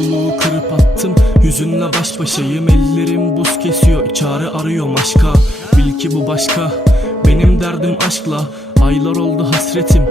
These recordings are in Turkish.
Suçluluğu kırıp attım. Yüzünle baş başayım. Ellerim buz kesiyor. Çare arıyorum aşka. Bil ki bu başka. Benim derdim aşkla. Aylar oldu hasretim.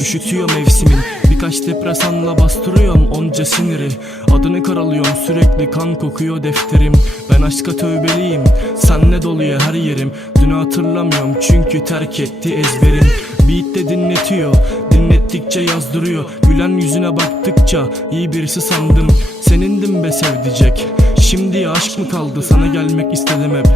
Üşütüyor mevsimin Birkaç depresanla bastırıyorum onca siniri. Adını karalıyorum. Sürekli kan kokuyor defterim. Ben aşka tövbeliyim. Senle doluyor her yerim. Dünü hatırlamıyorum çünkü terk etti ezberim Beat de dinletiyor. Dinlettikçe yazdırıyor. Gülen yüzüne baktıkça iyi birisi sandım Senindim be sevdicek. Şimdi aşk mı kaldı? Sana gelmek istedim hep.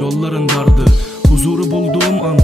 Yolların dardı. Huzuru bulduğum an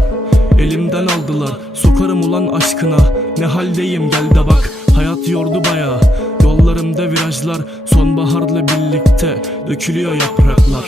Elimden aldılar. Sokarım ulan aşkına. Ne haldeyim? Gel de bak. Hayat yordu baya Yollarımda virajlar Sonbaharla birlikte Dökülüyor yapraklar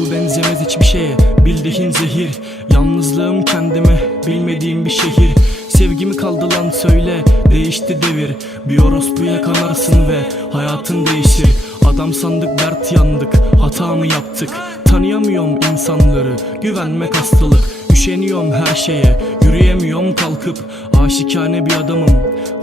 bu benzemez hiçbir şeye. Bildiğin zehir. Yalnızlığım kendime Bilmediğim bir şehir. Sevgimi kaldı lan söyle Değişti devir. Bir orospuya kanarsın ve Hayatın değişir. Adam sandık dert yandık Hata mı yaptık? Tanıyamıyorum insanları Güvenmek hastalık Üşeniyorum her şeye. Yürüyemiyorum kalkıp Aşikane bir adamım.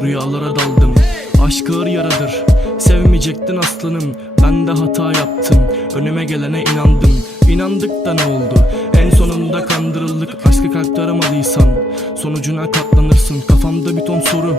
Rüyalara daldım. Aşk ağır yaradır. Sevmeyecektin aslanım. Ben de hata yaptım. Önüme gelene inandım. İnandık da ne oldu? En sonunda kandırıldık. Aşkı kalpte aramadıysan Sonucuna katlanırsın. Kafamda bir ton soru.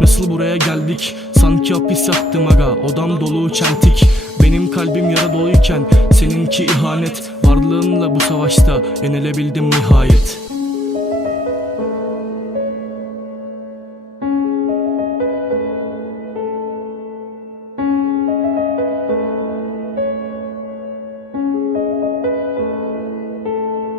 Nasıl buraya geldik? Sanki hapis yattım aga. Odam dolu çentik. Benim kalbim yara doluyken Seninki ihanet Varlığınla bu savaşta Yenilebildim nihayet